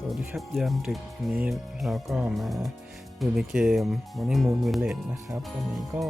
สวัสดีครับยามดึกวันนี้เราก็มาอยู่ในเกม Money Moon Village นะครับวันนี้ก็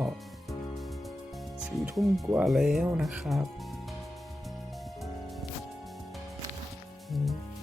สี่ทุ่มกว่าแล้วนะครับ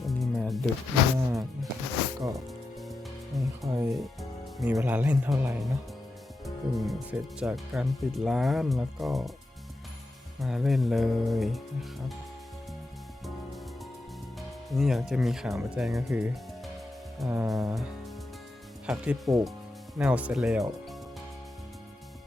วันนี้มาดึกมากนะครับก็ไม่ค่อยมีเวลาเล่นเท่าไหร่เนาะเพิ่งเสร็จจากการปิดร้านแล้วก็มาเล่นเลยนะครับ นี่อยากจะมีข่าวมาแจ้งก็คืออผักที่ปลูกเน่าเสียแล้ว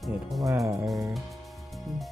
เหตุเพราะว่าเออ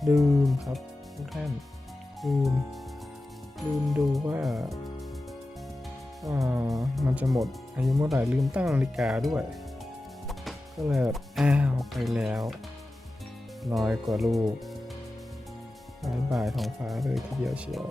ลืมครับทุกท่านลืมลืมดูว่าามันจะหมดอายุเมื่อไหร่ลืมตั้งนาฬิกาด้วย ก็เลยอ้าวไปแล้วน้อยกว่าลูกบายบายท้องฟ้าเลยทีเดียวเชียว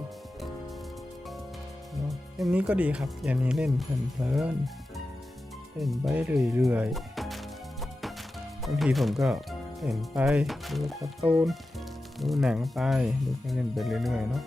เกมนี้ก็ดีครับอย่างนี้เล่นเพลินๆเล่นไปเรื่อยๆบางทีผมก็เล่นไปดูการ์ตูนดูหนังไปดูไปเล่นไปเรื่อยๆเนาะ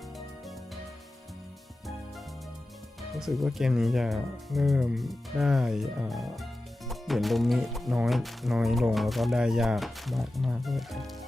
รู้สึกว่าเกมนี้จะเริ่มได้อ่าเหรียญลมนี้น้อยน้อยลงแล้วก็ได้ยากมากมากเลยครับ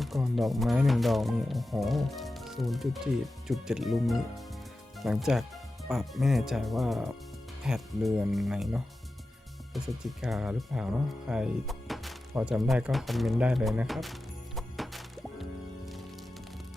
มื่อก่อนดอกไม้หนึ่งดอกนี่โอ้โหศูนย์จุดจีจุดเจ็ดลูมิหลังจากปรับไม่แน่ใจว่าแพทเดือนไหนเนาะพฤศจิกาหรือเปล่าเนาะใครพอจำได้ก็คอมเมนต์ได้เลยนะครับ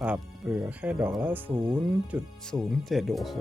ปรับเหลือแค่ดอกละศูนย์จุดโอ้โห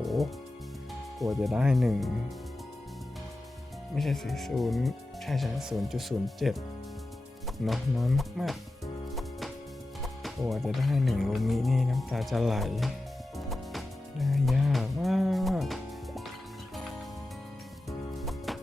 กลัวจะได้หนึ่งไม่ใช่สิศูนย์ใช่ใช่ศูนย์จุดศูนย์เจ็ดเนาะน้อยมากๆ กว่าจะได้หนึ่งลูมินี่น้ำตาจะไหล ได้ยากมาก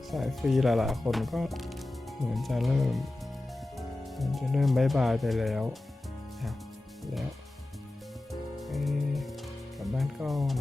สายฟรีหลายๆคนก็เหมือนจะเริ่มเหมือนจะเริ่มบายบายไปแล้วอ้าวแล้ว เอ๊กลับบ้านก่อน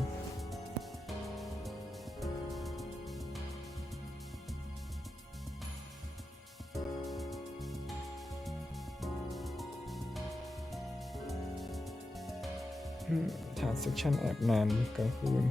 ทานเซ็กชันแอบนานกลางคืน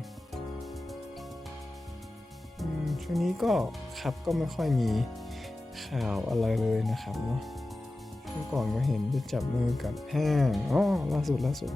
ช่วงนี้ก็ครับก็ไม่ค่อยมีข่าวอะไรเลยนะครับเนาะช่วงก่อนก็เห็นไปจับมือกับแห้งอ๋อล่าสุดล่าสุด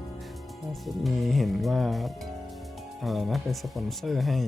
ล่าสุดมีเห็นว่าอะไรนะเป็นสปอนเซอร์ให้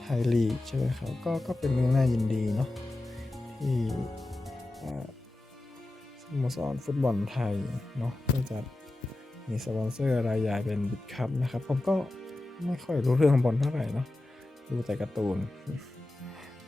ไทยลีกใช่ไหมครับก็ก็เป็นเรื่องน่ายินดีเนาะที่สโมสรฟุตบอลไทยเนาะก็จะ มีสปอนเซอร์รายใหญ่เป็นบิ t คัพนะครับ ผมก็ไม่ค่อยรู้เรื่องบอลเท่าไหร่เนาะดูแต่การ์ตูน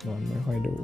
บอลไม่ค่อยดู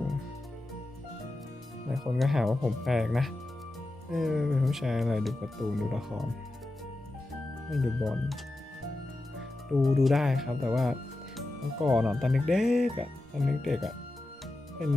หลายคนก็หาว่าผมแปลกนะ เออเป็นผู้ชายอะไรดูการ์ตูนดูละครไม่ดูบอลดูดูได้ครับ แต่ว่าเมื่อก่อนตอนเด็กๆอะตอนเด็กๆอะเป็น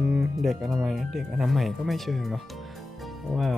เด็กอนามัยเด็กอนามัยก็ไม่เชิงเนาะเพราะว่า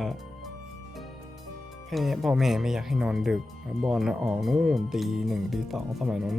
แม่พ่อแม่ไม่อยากให้นอนดึกบอลออกนู่นตีหนึ่งตีสองสมัยนั้น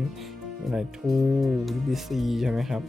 อะไรทูยูบีซีใช่ไหมครับ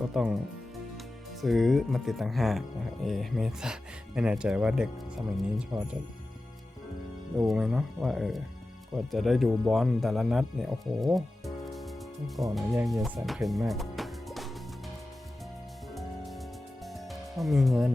ก็ต้องซื้อมาติดต่างหากนะครับเอไม่ไม่แน่ใจว่าเด็กสมัยนี้พอจะดูไหมเนาะว่าเออกว่าจะได้ดูบอลแต่ละนัดเนี่ย โอ้โหเมื่อก่อนนะแยกเย็นแสนเข็นมากก็มีเงิน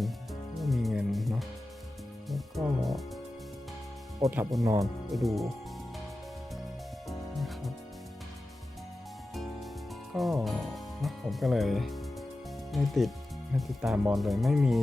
ก็มีเงินเนาะแล้วก็ อดหลับอดนอนไปดูนะครับ ก็นะผมก็เลยไม่ติดไม่ติดตามบอลเลย ไม่มี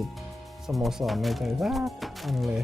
สโมสรในใจสักอันเลย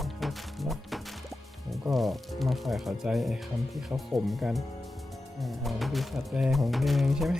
นะครับนะผมก็ม่ค่อยเข้าใจไอ้คำที่เขาข่มกันอ่าเอาบริษัทแดงของแดงใช่ไหม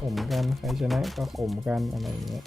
ข่มกันใครชนะก็ข่มกันอะไรอย่างเงี้ย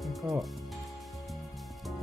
แล้วก็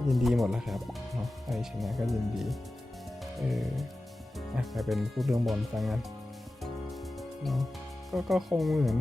ยินดีหมดแล้วครับเนาะใครชนะก็ยินดีเอออะใครเป็นพูดเรื่องบอลซะงั้นเนาะก็ก็คงเหมือน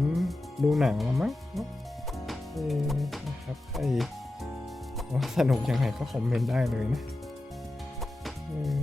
ดูหนังละมั้งเนาะเออนะครับใครว่าสนุกยังไงก็คอมเมนต์ได้เลยนะเออ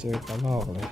เจอปลาลอกเลย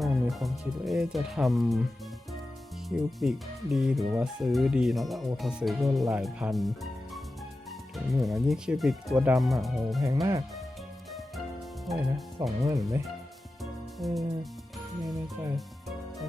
มามีความคิดว่าจะทำคิวปิกดีหรือว่าซื้อดีเนาะแต่โอ้ถ้าซื้อก็หลายพันถึงหมื่นแล้วยิ่งคิวปิกตัวดำอะโหแพงมากเท่ไหร่นะสองหมื่นไหมเออไม่แน่ใจ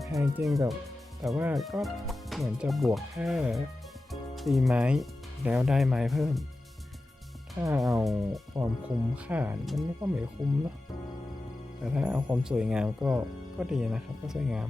แพงจริงแบบแต่ว่าก็ เหมือนจะบวกแค่ตีไม้แล้วได้ไม้เพิ่ม ถ้าเอาความคุ้มค่ามันก็ไม่คุ้มเนาะแต่ถ้าเอาความสวยงามก็ก็ดีนะครับ ก็สวยงาม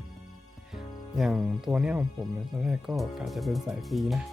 อย่างตัวเนี้ยของผมเนี่ยตอนแรกก็กะจะเป็นสายฟรีนะ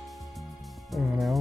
เออแล้ว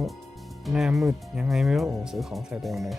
หน้ามืดยังไงไม่รู้โอ้ซื้อของใส่เต็มเลย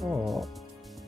ก็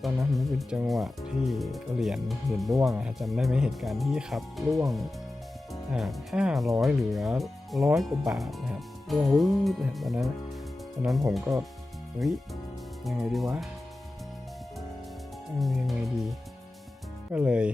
ตอนนั้นมันเป็นจังหวะที่เหรียญเหรียญร่วงอะจำได้ไหมเหตุการณ์ที่ขับร่วง ห้าร้อยเหลือร้อยกว่าบาทนะครับร่วงวืดนะตอนนั้นตอนนั้นผมก็เฮ้ยยังไงดีวะยังไงดี ก็เลย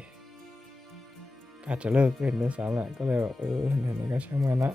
อาจจะเลิกเล่นด้วยซ้ำแหละก็เลยแบบเออไหนๆก็ช่างมันละ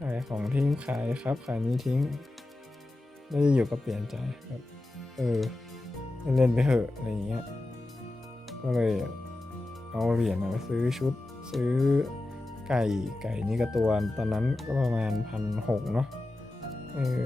ขายของทิ้งขายครับขายนี้ทิ้งแล้วจะอยู่ก็เปลี่ยนใจแบบเออเล่นไปเถอะอะไรอย่างเงี้ยก็เลยเอาเหรียญมาซื้อชุด ซื้อไก่ไก่นี่ก็ตัวตอนนั้นก็ประมาณพันหกเนาะเออ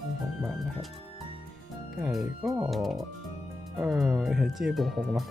พันหกบาทนะครับ ไก่ก็เออเฮจีบวกหกเนาะ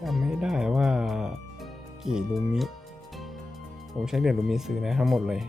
จำไม่ได้ว่ากี่ลูมิผมใช้เหรียญลูมิซื้อนะทั้งหมดเลย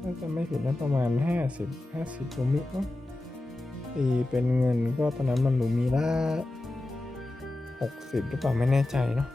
ถ้าจะไม่ผิดนะประมาณห้าสิบห้าสิบลูมิตีเป็นเงินก็ตอนนั้นมันลูมิละหกสิบหรือเปล่าไม่แน่ใจเนาะ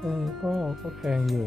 เออก็ก็แพงอยู่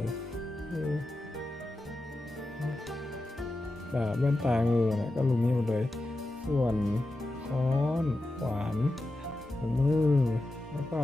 เออดาบแว่นตางูเนี่ยก็ลูมิหมดเลย ส่วนค้อนขวานถุงมือแล้วก็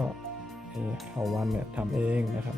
ไอ้เถาวันเนี่ยทำเองนะครับ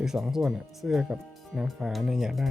อีกสองส่วนเนี่ยเสื้อกับนางฟ้าเนี่ยอยากได้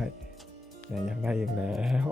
เนี่ยอยากได้อีกแล้ว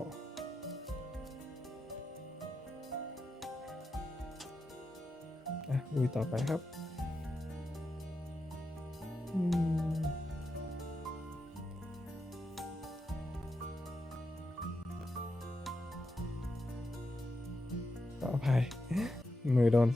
อะลุยต่อไปครับ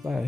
มือ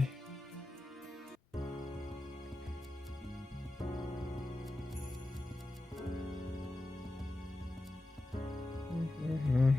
โดน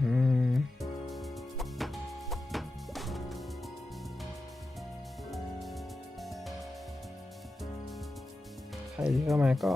ใครที่เข้ามาก็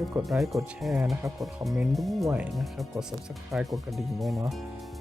ช่วยกดไลค์กดแชร์นะครับ กดคอมเมนต์ด้วยนะครับ กด subscribe กดกระดิ่งด้วยเนาะ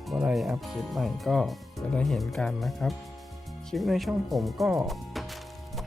เมื่อไรอัพคลิปใหม่ก็จะได้เห็นกันนะครับ คลิปในช่องผมก็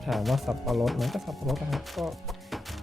ถามว่าสับปะรดไหมก็สับปะรดนะครับ ก็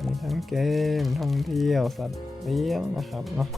มีทั้งเกมท่องเที่ยวสัตว์เลี้ยงนะครับเนาะ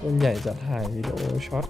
ส่วนใหญ่จะถ่ายวิดีโอช็อต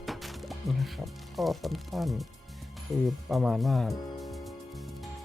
นะครับ ก็สั้นๆคือประมาณว่า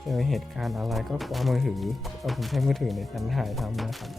เจอเหตุการณ์อะไรก็คว้ามือถือ เอาผมใช้มือถือในการถ่ายทำนะครับ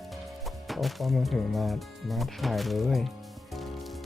ก็ความือถือมามาถ่ายเลย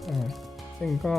อ่าซึ่งก็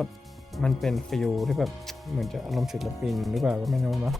มันเป็นฟิลที่แบบเหมือนจะอารมณ์ศิลปินหรือเปล่าก็ไม่รู้เนอะ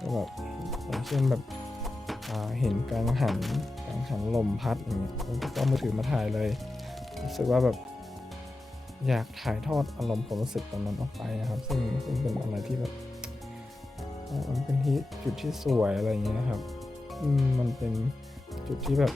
ก็แบบอย่างเช่นแบบเห็นกลางหันกลางหันลมพัดอย่างเงี้ยผมก็เอามือถือมาถ่ายเลยรู้สึกว่าแบบอยากถ่ายทอดอารมณ์ความรู้สึกตอนนั้นออกไปนะครับ ซึ่งซึ่งเป็นอะไรที่แบบอ่ามันเป็นที่จุดที่สวยอะไรอย่างเงี้ยนะครับ มันเป็นจุดที่แบบ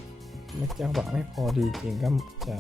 ไม่จังหวะไม่พอดีจริงก็จะ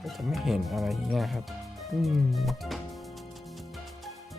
ก็จะไม่เห็นอะไรอย่างเงี้ยครับ อืม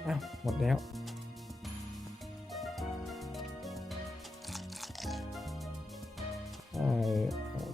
อ้าวหมดแล้ว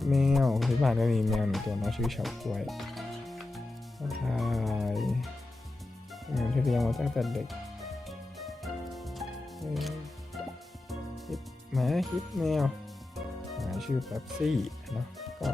แมวที่บ้านก็มีแมวหนึ่งตัวน้องชื่อเฉาก้วยก็ทายแมวที่เลี้ยงมาตั้งแต่เด็ก ปหมาฮิปแมวหาชื่อแป๊บซี่เนาะก็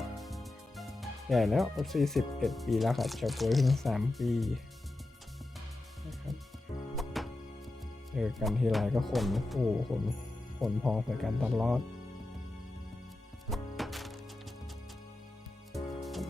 ใหญ่แล้วก็สี่สิบเอ็ดปีแล้วครับเฉาก๊วยเพิ่งสามปีนะครับเจอกันทีไรก็ขนฟูขนขนพองใส่กันตลอด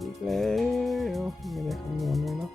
อีกแล้วไม่ได้คำนวณเลยเนาะ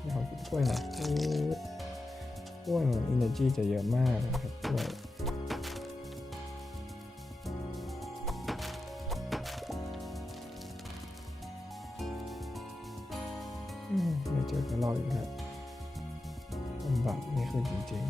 เดี๋ยวขอกินกล้วยหน่อยกล้วยเนี่ยอินเนอร์จีจะเยอะมากนะครับกล้วย เจอกันรอบอีกแล้วลำบากไม่ขึ้นจริง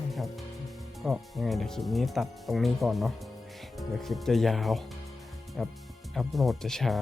นะครับ ก็ยังไงเดี๋ยวคลิปนี้ตัดตรงนี้ก่อนเนาะเดี๋ยวคลิปจะยาวอัพอัพโหลดจะช้า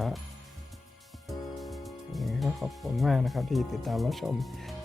ยังไงก็ขอบคุณมากนะครับที่ติดตามรับชม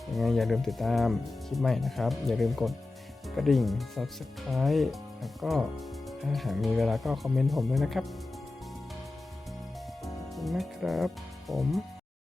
ยังไงอย่าลืมติดตามคลิปใหม่นะครับ อย่าลืมกดกระดิ่ง subscribe แล้วก็ถ้าหากมีเวลาก็คอมเมนต์ผมด้วยนะครับ นะครับผม